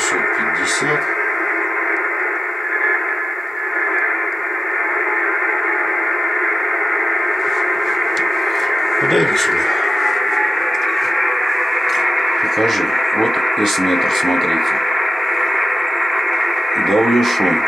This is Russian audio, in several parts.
750. Подойди сюда. Покажи. Вот S-метр, смотрите. Давлю шум.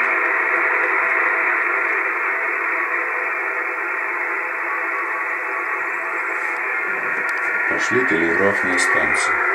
Пошли телеграфные станции.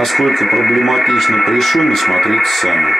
Насколько проблематично при шуме, смотрите сами.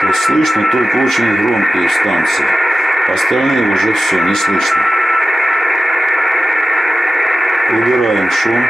То есть слышно только очень громкие станции. Остальные уже все, не слышно. Убираем шум.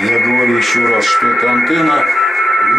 Я говорю еще раз, что эта антенна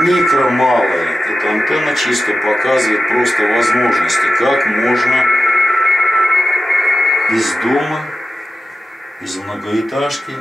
микро малая. Эта антенна чисто показывает просто возможности, как можно из дома, из многоэтажки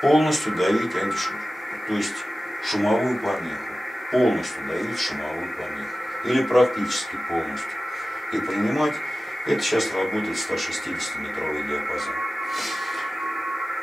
полностью давить антишум. То есть шумовую помеху. Полностью давить шумовую помеху. Или практически полностью. И принимать, это сейчас работает 160-метровый диапазон.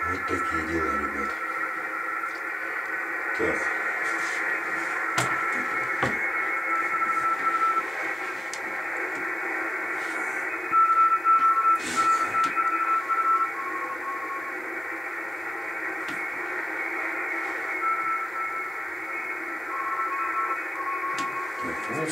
Вот такие дела, ребята. Так.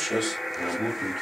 Сейчас работают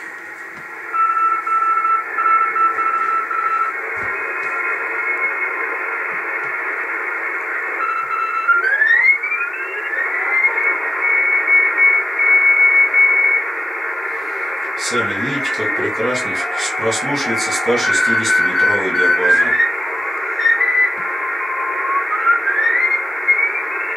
Сами видите, как прекрасно прослушивается 160-метровый диапазон.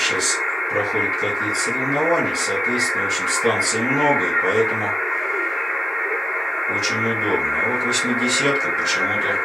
Сейчас проходят какие-то соревнования, соответственно, в общем, станций много, и поэтому очень удобно. А вот 80 почему-то...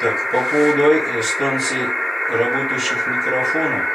Так, по поводу э, станций, работающих микрофоном,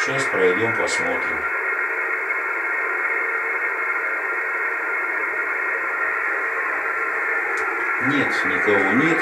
сейчас пройдем, посмотрим. Нет, никого нет.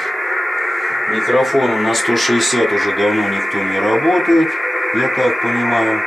Микрофоном на 160 уже давно никто не работает, я так понимаю.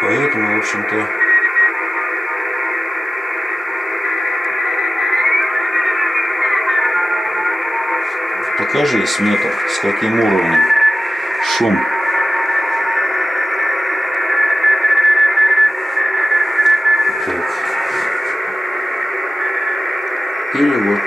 Поэтому, в общем-то, покажи с метр, с каким уровнем шум. Так. Или вот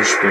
видите, что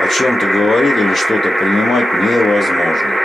о чем-то говорить или что-то принимать невозможно.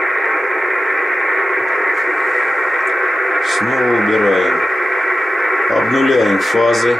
Снова убираем. Обнуляем фазы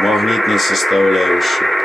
магнитной составляющей.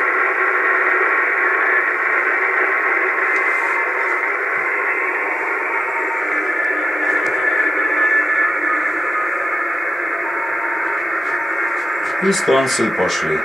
И станции пошли.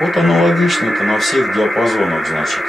Вот аналогично это на всех диапазонах, значит.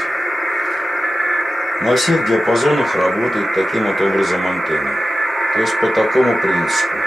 На всех диапазонах работает таким вот образом антенна. То есть по такому принципу.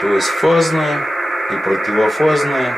То есть фазная и противофазная,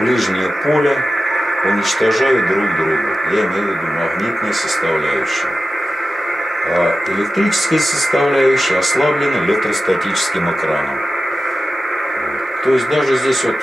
ближнее поле уничтожают друг друга. Я имею в виду магнитные составляющие. А электрическая составляющая ослаблена электростатическим экраном. То есть даже здесь вот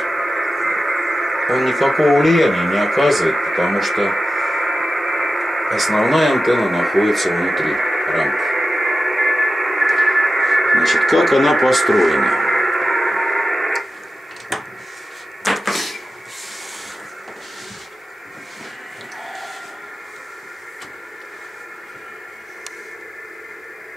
он никакого влияния не оказывает, потому что основная антенна находится внутри рамки. Значит, как она построена?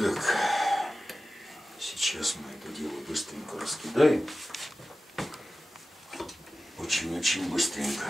Так, сейчас мы это дело раскидаем. Очень-очень быстренько.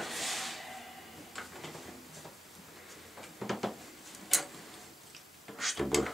Чтобы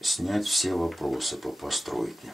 снять все вопросы по постройке.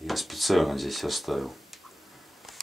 Я специально здесь оставил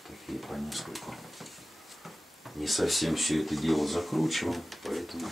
такие по нескольку. Не совсем все это дело закручивал, поэтому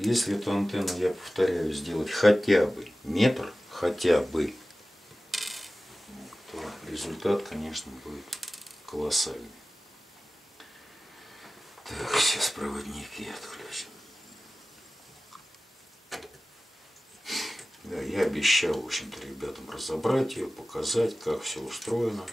если эту антенну, я повторяю, сделать хотя бы метр, хотя бы, то результат, конечно, будет колоссальный. Так, сейчас проводники отключим. Да, я обещал, в общем-то, ребятам разобрать ее, показать, как все устроено.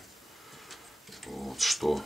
Вот, что,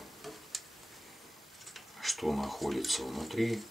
что находится внутри.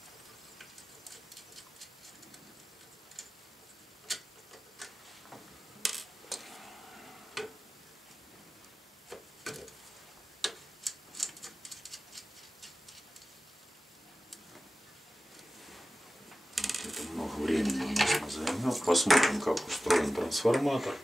Это много времени нас не займет. Посмотрим, как устроен трансформатор.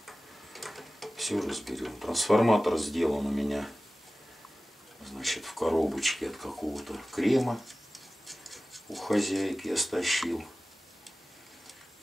Все разберем. Трансформатор сделан у меня значит, в коробочке от какого-то крема. У хозяйки я стащил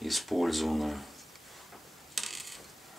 использованную.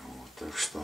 Вот, так что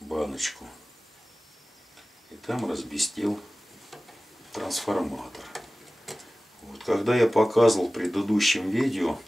баночку. И там разбестил трансформатор. Вот когда я показывал в предыдущем видео,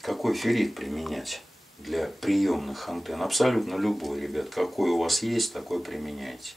какой феррит применять для приемных антенн, абсолютно любой, ребят, какой у вас есть, такой применяйте.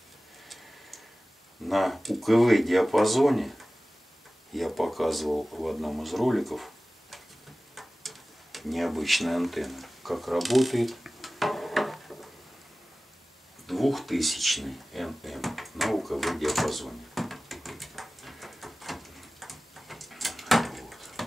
На УКВ диапазоне я показывал в одном из роликов необычная антенна, как работает двухтысячный НМ на УКВ диапазоне.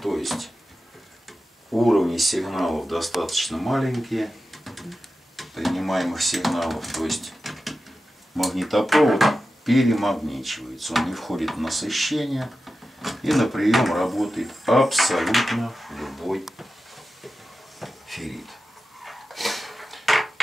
То есть уровни сигналов достаточно маленькие, принимаемых сигналов, то есть магнитопровод перемагничивается, он не входит в насыщение и на прием работает абсолютно любой феррит.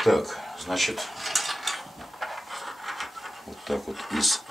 Так, значит, вот так вот из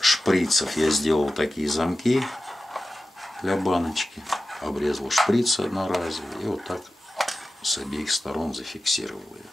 шприцев я сделал такие замки для баночки обрезал шприц одноразовый и вот так с обеих сторон зафиксировал ее.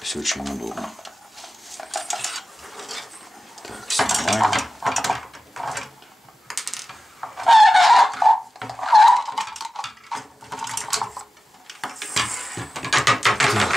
Все очень удобно. Так, снимаем.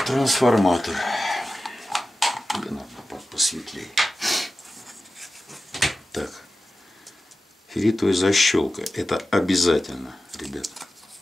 Трансформатор. Да надо посветлее. Так, ферритовая защелка. Это обязательно, ребят.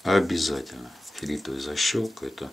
Обязательно. Ферритовая защелка. Это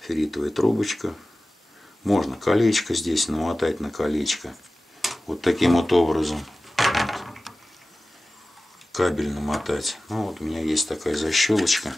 ферритовая трубочка. Можно колечко здесь намотать на колечко. Вот таким вот образом. Кабель намотать. Ну вот у меня есть такая защелочка.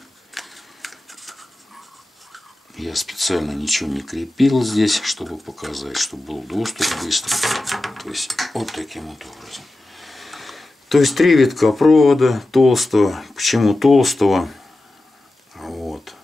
Я специально ничего не крепил здесь, чтобы показать, чтобы был доступ быстрый. То есть вот таким вот образом. То есть три витка провода толстого. Почему толстого? Вот.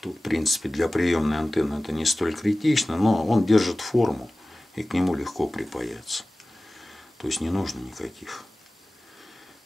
Тут, в принципе, для приемной антенны это не столь критично, но он держит форму, и к нему легко припаяться. То есть не нужно никаких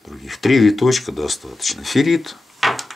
других. Три виточка достаточно. Феррит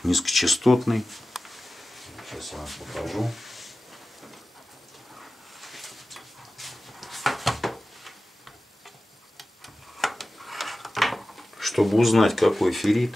низкочастотный. Сейчас я вам покажу. Чтобы узнать, какой феррит,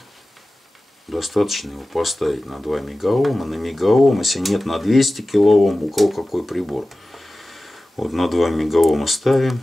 достаточно его поставить на 2 мегаома, на мегаом, если нет на 200 килоом, у кого какой прибор. Вот на 2 мегаома ставим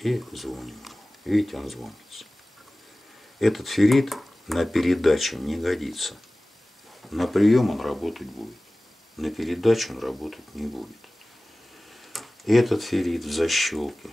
и звоним. Видите, он звонится. Этот феррит на передачу не годится. На прием он работать будет. На передачу он работать не будет. Этот феррит в защелке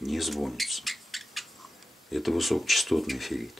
не звонится. Это высокочастотный феррит.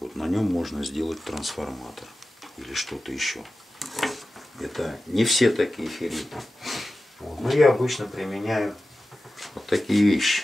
Вот на нем можно сделать трансформатор или что-то еще. Это не все такие ферриты. Вот. Но я обычно применяю вот такие вещи.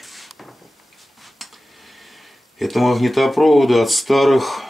Это магнитопроводы от старых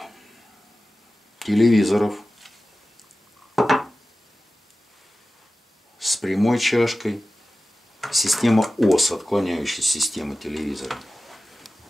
телевизоров с прямой чашкой. Система ОС, отклоняющая система телевизора.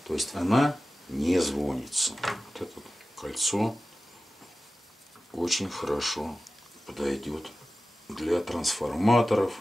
То есть она не звонится. Вот это кольцо очень хорошо подойдет для трансформаторов.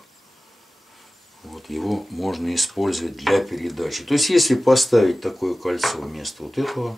Вот его можно использовать для передачи. То есть если поставить такое кольцо вместо вот этого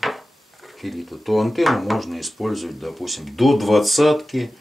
филита, то антенну можно использовать, допустим, до двадцатки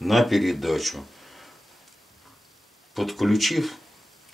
на передачу. Подключив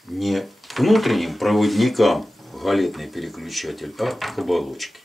не внутренним проводникам галетный переключатель, а к оболочке.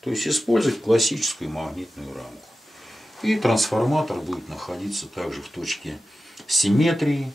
То есть использовать классическую магнитную рамку. И трансформатор будет находиться также в точке симметрии,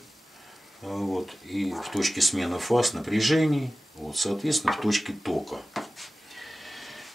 вот, и в точке смены фаз напряжений, вот, соответственно, в точке тока.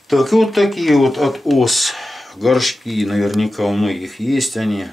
Так, и вот такие вот от ОС горшки, наверняка у многих есть они.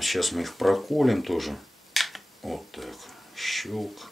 Сейчас мы их проколем тоже. Вот так, щелк,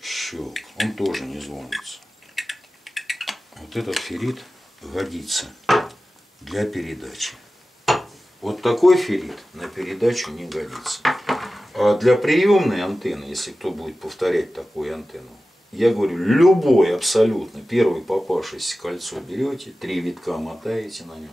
щелк. Он тоже не звонится. Вот этот феррит годится для передачи. Вот такой феррит на передачу не годится. А для приемной антенны, если кто будет повторять такую антенну, я говорю, любой абсолютно, первый попавшееся кольцо берете, три витка мотаете на нем,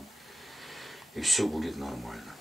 и все будет нормально.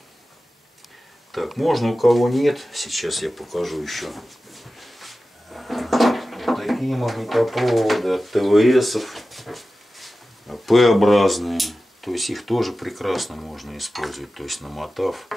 Так, можно у кого нет, сейчас я покажу еще вот такие магнитопроводы от ТВСов, П-образные. То есть их тоже прекрасно можно использовать. То есть намотав,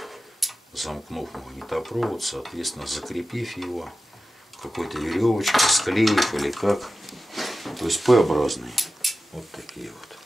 замкнув магнитопровод, соответственно закрепив его какой-то веревочкой, склеив или как. То есть П-образные. Вот такие вот.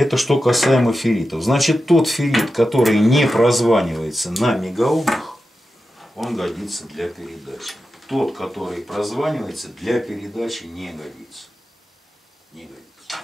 Это что касаемо ферритов. Значит, тот феррит, который не прозванивается на мегаомах, он годится для передачи. Тот, который прозванивается, для передачи не годится. Не годится.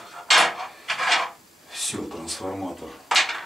Все, трансформатор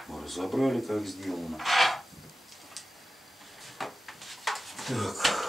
мы разобрали, как сделано. Так,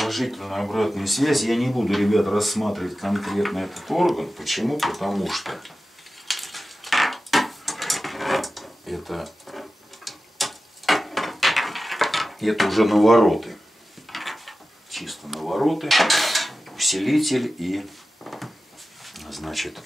положительную обратную связь. Я не буду, ребят, рассматривать конкретно этот орган. Почему? Потому что это, это уже навороты. Чисто навороты, усилитель и, значит,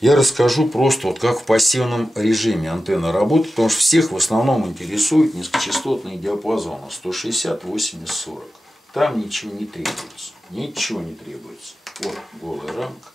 я расскажу просто, вот как в пассивном режиме антенна работает, потому что всех в основном интересует низкочастотные диапазоны 160, 80, 40. Там ничего не требуется. Ничего не требуется. Вот голая рамка.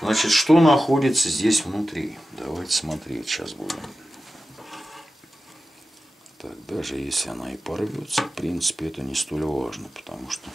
Значит, что находится здесь внутри? Давайте смотреть сейчас будем. Так, даже если она и порвется, в принципе, это не столь важно, потому что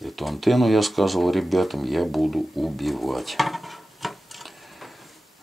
Эту антенну, я сказал ребятам, я буду убивать.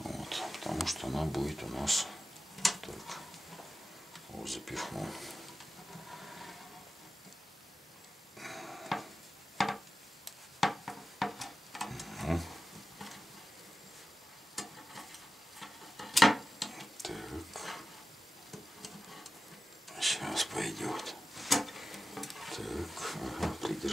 Вот, потому что она будет у нас так, вот запихну.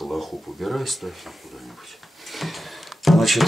Все. хлохоп убирай, ставь куда-нибудь. Значит,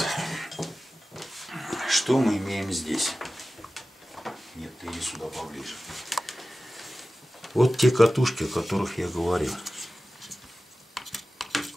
что мы имеем здесь? Нет, ты иди сюда поближе. Вот те катушки, о которых я говорил.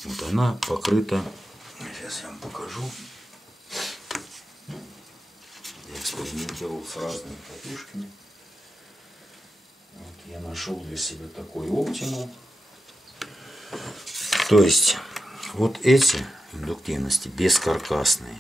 Вот она покрыта. Сейчас я вам покажу. Я экспериментировал с разными катушками. Вот я нашел для себя такой оптимум. То есть вот эти индуктивности бескаркасные.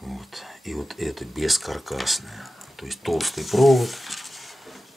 Вот. И вот это бескаркасная. То есть толстый провод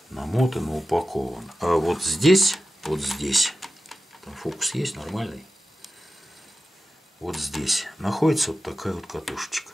намотан и упакован. А вот здесь, вот здесь, там фокус есть нормальный. Вот здесь находится вот такая вот катушечка.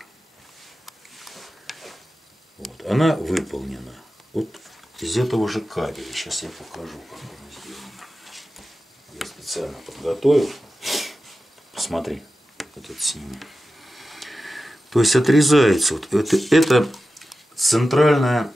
Вот. Она выполнена вот из этого же кабеля. Сейчас я покажу, как она сделана. Специально подготовил. Посмотри, вот это сними. То есть отрезается вот это, это центральная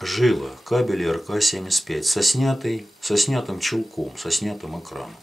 жила кабеля РК-75 со, снятой, со снятым чулком, со снятым экраном.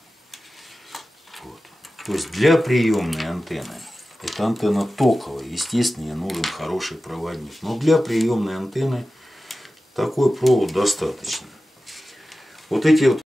Вот. То есть для приемной антенны, это антенна токовая, естественно, ей нужен хороший проводник. Но для приемной антенны такой провод достаточно. Вот эти вот